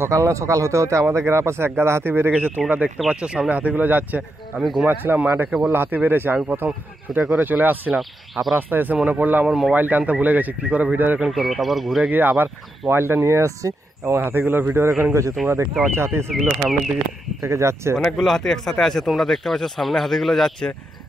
সকাল না সকাল হতে হতে আমাদের গ্রামের পাশে এক গাদা হাতি বেড়ে গেছে। তোমরা দেখতে পাচ্ছ, সামনে হাতিগুলো যাচ্ছে। আমি ঘুমাচ্ছিলাম, মা ডেকে বলল, হাতি বেড়েছে। আমি প্রথম ছুটে করে চলে আসছিলাম। হাফ রাস্তায় এসে মনে পড়ল, আমার মোবাইলটা আনতে ভুলে গেছি, কী করে ভিডিও রেকর্ডিং করব? তারপর ঘুরে গিয়ে আবার মোবাইলটা নিয়ে এসেছি এবং হাতিগুলোর ভিডিও রেকর্ডিং করছি। তোমরা দেখতে পাচ্ছ, হাতিগুলো সামনের দিকে থেকে যাচ্ছে। অনেকগুলো হাতি একসাথে আছে, তোমরা দেখতে পাচ্ছ, সামনে হাতিগুলো যাচ্ছে।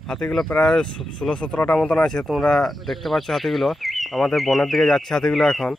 হাতিগুলো প্রায় ষোলো সতেরোটা মতন আছে, তোমরা দেখতে পাচ্ছ হাতিগুলো। আমাদের বনের দিকে যাচ্ছে হাতিগুলো এখন।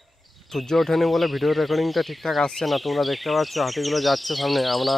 সূর্য ওঠেনি বলে ভিডিও রেকর্ডিংটা ঠিকঠাক আসছে না। তোমরা দেখতে পাচ্ছ, হাতিগুলো যাচ্ছে সামনে। আমরা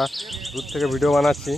দূর থেকে ভিডিও বানাচ্ছি।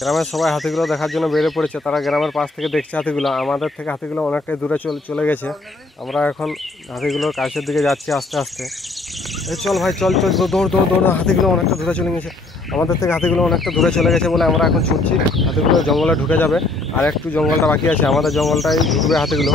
গ্রামের সবাই হাতিগুলো দেখার জন্য বেড়ে পড়েছে। তারা গ্রামের পাশ থেকে দেখছে হাতিগুলো। আমাদের থেকে হাতিগুলো অনেকটাই দূরে চলে চলে গেছে। আমরা এখন হাতিগুলোর কাছের দিকে যাচ্ছি আস্তে আস্তে। এই চল ভাই, চল চল, দৌড় দৌড় দৌড় হাতিগুলো অনেকটা দূরে চলে গেছে। আমাদের থেকে হাতিগুলো অনেকটা দূরে চলে গেছে বলে আমরা এখন ছুটছি। হাতিগুলো জঙ্গলে ঢুকে যাবে। আর একটু জঙ্গলটা বাকি আছে। আমাদের জঙ্গলটাই ঢুকবে হাতিগুলো।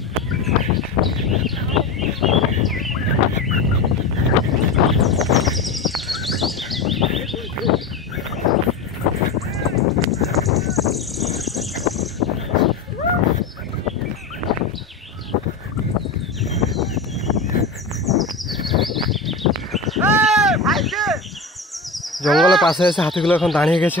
জঙ্গলের পাশে এসে হাতিগুলো এখন দাঁড়িয়ে গেছে।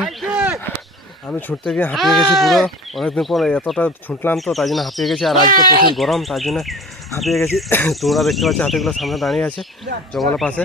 আমি ছুটতে গিয়ে হাঁপিয়ে গেছি পুরো। অনেকদিন পর এতটা ছুটলাম তো, তাই জন্য হাঁপিয়ে গেছি। আর আজকে প্রচুর গরম তার জন্য হাঁপিয়ে গেছি। তোমরা দেখতে পাচ্ছ হাতিগুলো সামনে দাঁড়িয়ে আছে জঙ্গলের পাশে।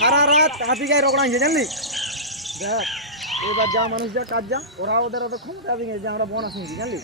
সারা রাত হাতি গায়ে দেখ, এবার যা মানুষ যা কাজ যা, ওরা ওদের ওদের ভেঙে যে আমরা বন আসিনি জানলি?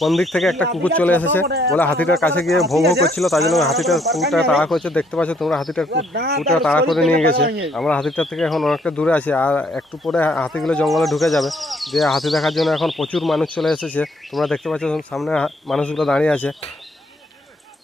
কোন দিক থেকে একটা কুকুর চলে এসেছে? বলে হাতিটার কাছে গিয়ে ভৌ ভৌ করছিল, তাই জন্য হাতিটা কুকুরটা তাড়া করছে, দেখতে পাচ্ছ তোমরা হাতিটা কুকুরটা তাড়া করে নিয়ে গেছে। আমরা হাতিটার থেকে এখন অনেকটা দূরে আছি, আর একটু পরে হাতিগুলো জঙ্গলে ঢুকে যাবে। যে হাতি দেখার জন্য এখন প্রচুর মানুষ চলে এসেছে। তোমরা দেখতে পাচ্ছ সামনে মানুষগুলো দাঁড়িয়ে আছে।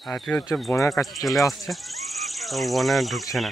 হাতি হচ্ছে বনের কাছে চলে আসছে, তো বনে ঢুকছে না।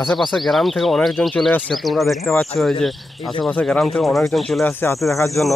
আশেপাশে গ্রাম থেকে অনেকজন চলে আসছে। তোমরা দেখতে পাচ্ছ এই যে আশেপাশে গ্রাম থেকে অনেকজন চলে আসছে হাতি দেখার জন্য।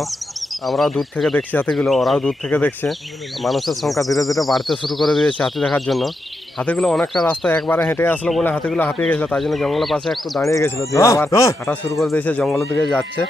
আমরা দূর থেকে দেখছি হাতিগুলো ওরাও দূর থেকে দেখছে। মানুষের সংখ্যা ধীরে ধীরে বাড়তে শুরু করে দিয়েছে হাতি দেখার জন্য। হাতিগুলো অনেকটা রাস্তা একবারে হেঁটে আসলো বলে হাতিগুলো হাঁপিয়ে গেছিল তাই জন্য জঙ্গলের পাশে একটু দাঁড়িয়ে গেছিল। দিয়ে আবার হাঁটা শুরু করে দিয়েছে জঙ্গলের দিকে যাচ্ছে।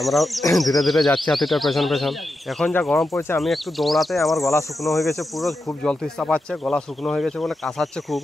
আমরাও ধীরে ধীরে যাচ্ছি হাতিটার পেছন পেছন। এখন যা গরম পড়ছে আমি একটু দৌড়াতে আমার গলা শুকনো হয়ে গেছে পুরো খুব জল তিস্তা পাচ্ছে গলা শুকনো হয়ে গেছে বলে কাঁসাচ্ছে খুব।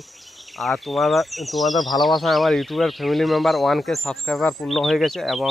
আর তোমাদের তোমাদের ভালোবাসায় আমার ইউটিউবের ফ্যামিলি মেম্বার ওয়ানকে সাবস্ক্রাইবার পূর্ণ হয়ে গেছে এবং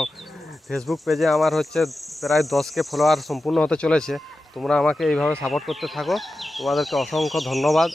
ফেসবুক পেজে আমার হচ্ছে প্রায় দশকে ফলোয়ার সম্পূর্ণ হতে চলেছে। তোমরা আমাকে এইভাবে সাপোর্ট করতে থাকো। তোমাদেরকে অসংখ্য ধন্যবাদ।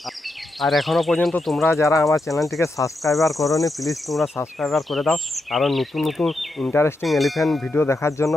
আর এখনও পর্যন্ত তোমরা যারা আমার চ্যানেলটিকে সাবস্ক্রাইবার করোনি প্লিজ তোমরা সাবস্ক্রাইবার করে দাও। কারণ নতুন নতুন ইন্টারেস্টিং এলিফ্যান্ট ভিডিও দেখার জন্য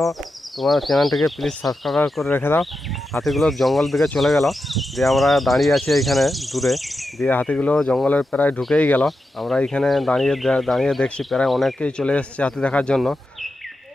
তোমার চ্যানেলটিকে প্লিজ সাবস্ক্রাইব করে রেখে দাও। হাতিগুলো জঙ্গল দিকে চলে গেল। দিয়ে আমরা দাঁড়িয়ে আছি এখানে দূরে। দিয়ে হাতিগুলো জঙ্গলের প্রায় ঢুকেই গেল। আমরা এইখানে দাঁড়িয়ে দাঁড়িয়ে দেখছি প্রায় অনেকেই চলে এসছে হাতি দেখার জন্য।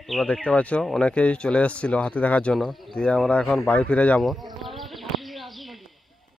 তোমরা দেখতে পাচ্ছ, অনেকেই চলে এসেছিল হাতি দেখার জন্য। দিয়ে আমরা এখন বাড়ি ফিরে যাব।